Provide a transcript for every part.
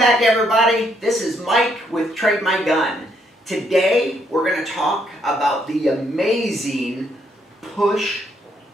back everybody. This is Mike with Trade My Gun. Today we're going to talk about the amazing Push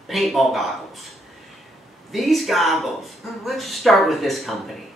paintball goggles. These goggles, let's start with this company.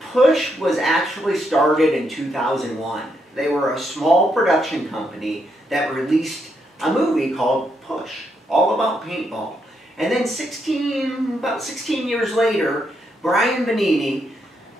Push was actually started in 2001. They were a small production company that released a movie called Push, all about paintball. And then 16, about 16 years later, Brian Benini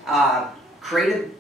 uh, created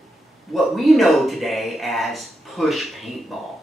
what we know today as Push Paintball.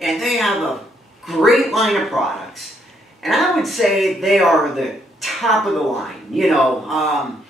And they have a great line of products. And I would say they are the top of the line. You know, um,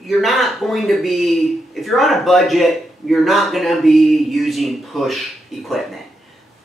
you're not going to be, if you're on a budget, you're not going to be using push equipment.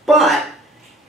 But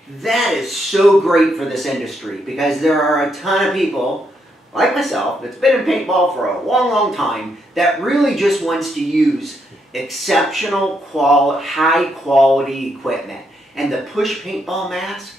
that is so great for this industry because there are a ton of people like myself, that's been in paintball for a long, long time, that really just wants to use exceptional, quality, high quality equipment. And the push paintball mask,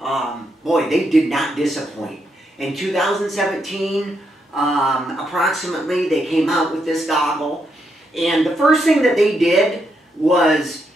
um, boy, they did not disappoint. In 2017, um, approximately, they came out with this goggle. And the first thing that they did was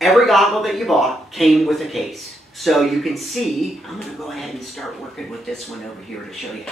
every goggle that you bought came with a case. So you can see, I'm going to go ahead and start working with this one over here to show you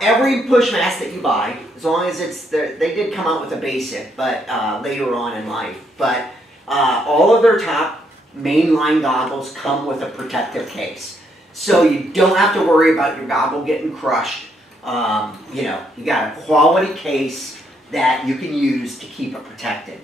every push mask that you buy, as long as it's, the, they did come out with a basic, but uh, later on in life, but uh, all of their top mainline goggles come with a protective case. So you don't have to worry about your goggle getting crushed. Um, you know, you got a quality case that you can use to keep it protected.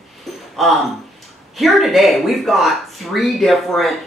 Um, here today, we've got three different,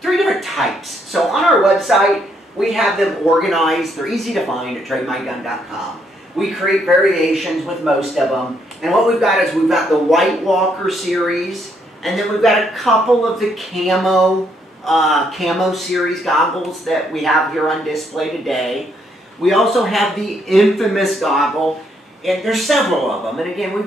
three different types. So on our website, we have them organized. They're easy to find at trademygun.com. We create variations with most of them. And what we've got is we've got the White Walker series, and then we've got a couple of the camo, uh, camo series goggles that we have here on display today. We also have the infamous goggle, and there's several of them. And again, we've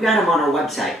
got them on our website.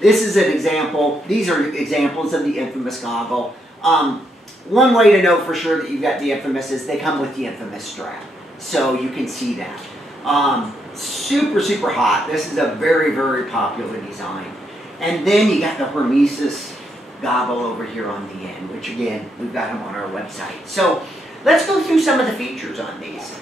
This is an example. These are examples of the infamous goggle. Um, one way to know for sure that you've got the infamous is they come with the infamous strap. So you can see that. Um, super, super hot. This is a very, very popular design. And then you got the Hermesis gobble over here on the end, which again, we've got them on our website. So let's go through some of the features on these.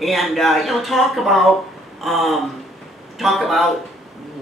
And, uh, you know, talk about, um, talk about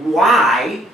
why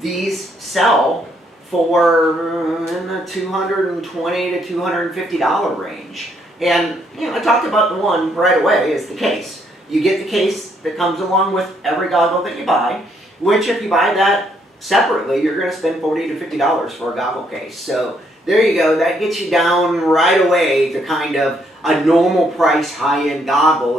these sell for in the 220 to 250 dollar range. And you know, I talked about the one right away is the case. You get the case that comes along with every goggle that you buy, which if you buy that separately, you're going to spend 40 to 50 dollars for a goggle case. So there you go. That gets you down right away to kind of a normal price high-end goggle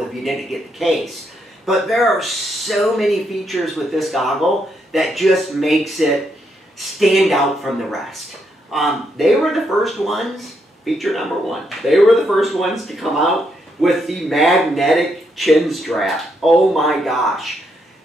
if you didn't get the case. But there are so many features with this goggle that just makes it stand out from the rest. Um, they were the first ones, feature number one, they were the first ones to come out with the magnetic chin strap. Oh my gosh.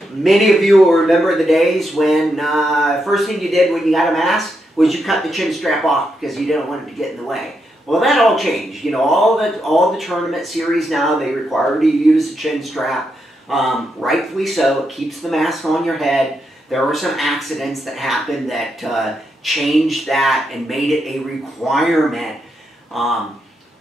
Many of you will remember the days when uh, first thing you did when you got a mask was you cut the chin strap off because you didn't want it to get in the way. Well, that all changed. You know, all the all the tournament series now they require you to use the chin strap. Um, rightfully so. It keeps the mask on your head. There were some accidents that happened that uh, changed that and made it a requirement. Um,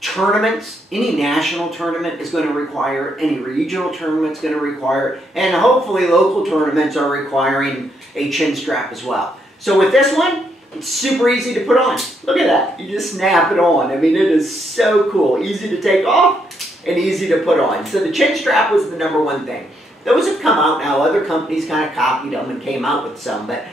tournaments, any national tournament is going to require any regional tournament is going to require and hopefully local tournaments are requiring a chin strap as well. So with this one, it's super easy to put on. Look at that. You just snap it on. I mean, it is so cool. Easy to take off and easy to put on. So the chin strap was the number one thing. Those have come out now. Other companies kind of copied them and came out with some, but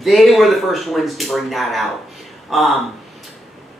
they were the first ones to bring that out. Um,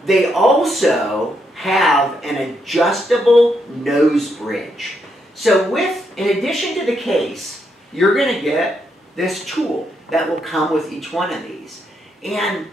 they also have an adjustable nose bridge. So with, in addition to the case, you're going to get this tool that will come with each one of these. And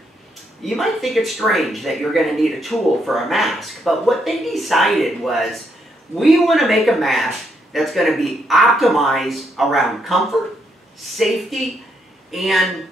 you might think it's strange that you're going to need a tool for a mask, but what they decided was we want to make a mask that's going to be optimized around comfort, safety, and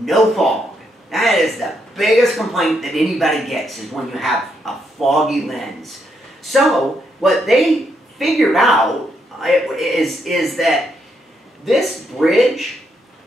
no fog. That is the biggest complaint that anybody gets is when you have a foggy lens. So what they figured out is, is that this bridge,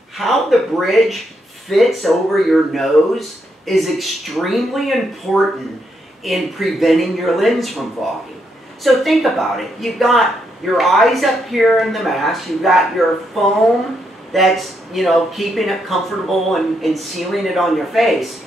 how the bridge fits over your nose is extremely important in preventing your lens from fogging. So think about it. You've got your eyes up here in the mask, you've got your foam that's, you know, keeping it comfortable and, and sealing it on your face.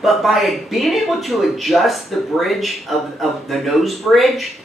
But by being able to adjust the bridge of, of the nose bridge,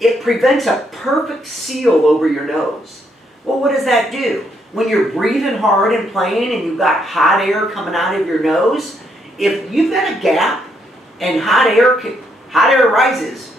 it prevents a perfect seal over your nose. Well, what does that do? When you're breathing hard and playing and you've got hot air coming out of your nose, if you've got a gap and hot air, hot air rises,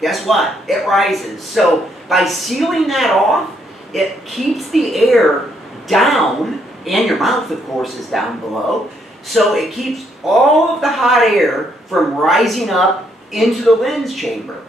guess what? It rises. So by sealing that off, it keeps the air down, and your mouth, of course, is down below. So it keeps all of the hot air from rising up into the lens chamber.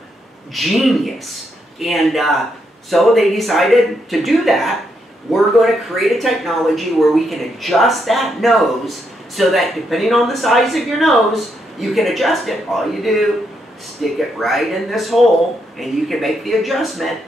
Genius. And uh, so they decided to do that. We're going to create a technology where we can adjust that nose so that depending on the size of your nose, you can adjust it. All you do, stick it right in this hole and you can make the adjustment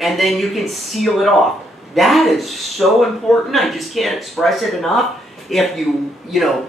and then you can seal it off. That is so important. I just can't express it enough. If you, you know,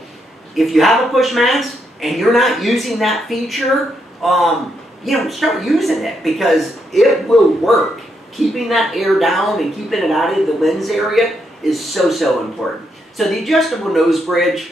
if you have a push mask and you're not using that feature, um, you know, start using it because it will work. Keeping that air down and keeping it out of the lens area is so, so important. So the adjustable nose bridge,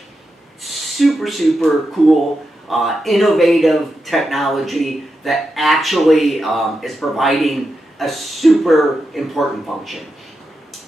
super, super cool, uh, innovative technology that actually um, is providing a super important function.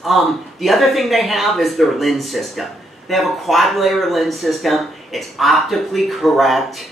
Um, the other thing they have is their lens system. They have a quad layer lens system. It's optically correct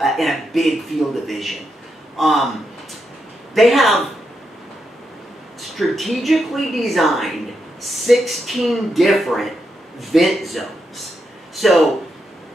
uh, in a big field of vision. Um, they have strategically designed 16 different vent zones. So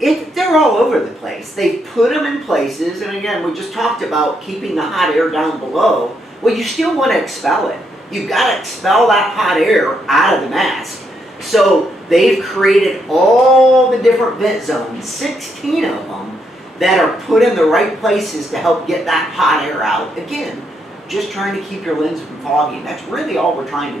it, they're all over the place. They've put them in places, and again, we just talked about keeping the hot air down below. Well, you still want to expel it. You've got to expel that hot air out of the mask. So they've created all the different vent zones, 16 of them, that are put in the right places to help get that hot air out. Again, just trying to keep your lens from fogging. That's really all we're trying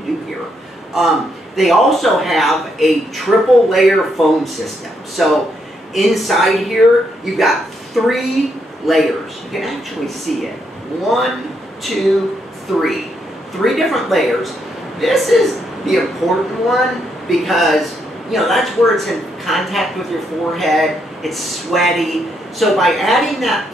to do here. Um, they also have a triple layer foam system. So inside here, you've got three layers. You can actually see it. One, two, three. Three different layers. This is the important one because, you know, that's where it's in contact with your forehead. It's sweaty. So by adding that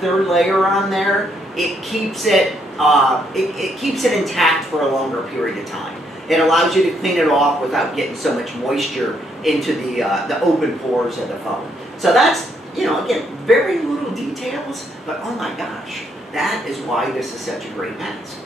third layer on there, it keeps it, uh, it, it keeps it intact for a longer period of time. It allows you to clean it off without getting so much moisture into the, uh, the open pores of the foam. So that's, you know, again, very little details, but oh my gosh, that is why this is such a great mask.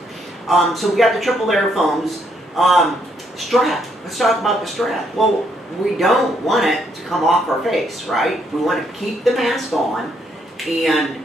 Um, so we got the triple layer foams. Um, strap, let's talk about the strap. Well, we don't want it to come off our face, right? We want to keep the mask on, and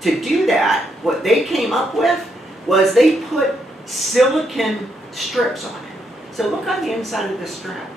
to do that, what they came up with was they put silicon strips on it. So look on the inside of the strap.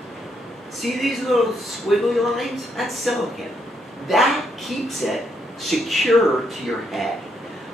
See these little squiggly lines? That's silicon. That keeps it secure to your head.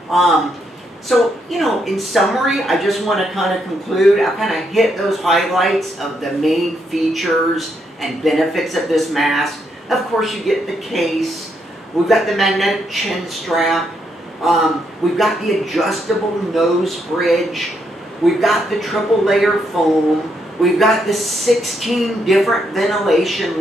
Um, so, you know, in summary, I just want to kind of conclude. I kind of hit those highlights of the main features and benefits of this mask. Of course, you get the case. We've got the magnetic chin strap. Um, we've got the adjustable nose bridge. We've got the triple layer foam. We've got the 16 different ventilation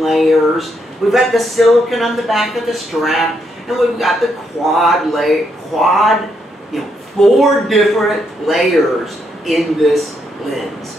layers. We've got the silicon on the back of the strap. And we've got the quad lay, quad, you know, four different layers in this lens.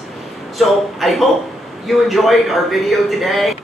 So I hope you enjoyed our video today.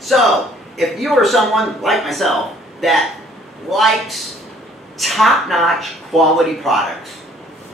So if you are someone like myself that likes top-notch quality products,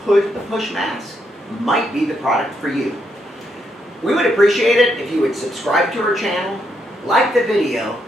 push, the Push Mask might be the product for you. We would appreciate it if you would subscribe to our channel, like the video,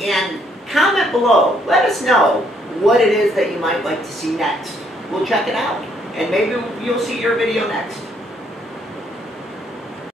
and comment below. Let us know what it is that you might like to see next. We'll check it out, and maybe you'll see your video next.